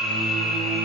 Música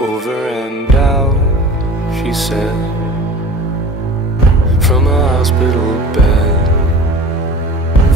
Over and out, she said, from a hospital bed.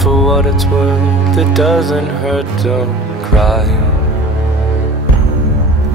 For what it's worth, it doesn't hurt, don't cry.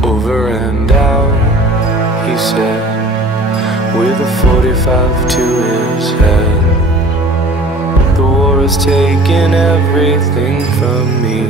Over and out, he said, with a 45 to his head. The war has taken everything from me,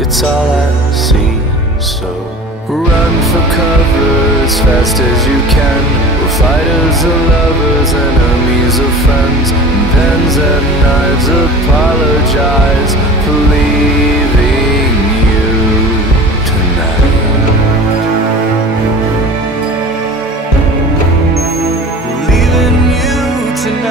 it's all I see, so. Run for cover as fast as you can. We're fighters or lovers, enemies or friends. Pens and knives apologize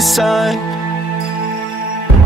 sighed.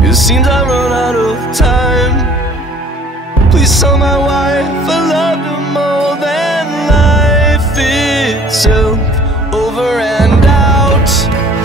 It seems I run out of time. Please tell my wife I loved her more than life itself. Over and out,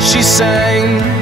she sang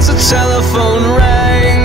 as the telephone rang.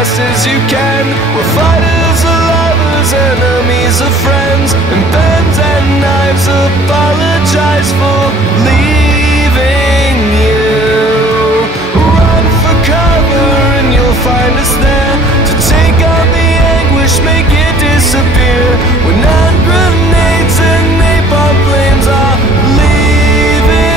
As fast as you can. We're fighters or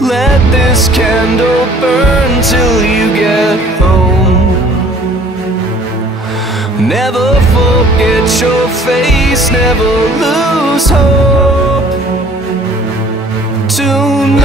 Let this candle burn till you get home. Never forget your face, never lose hope. Tonight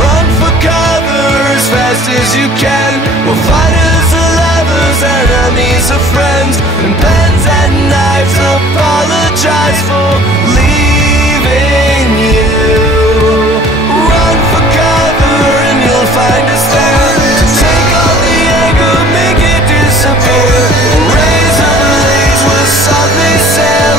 Run for cover as fast as you can.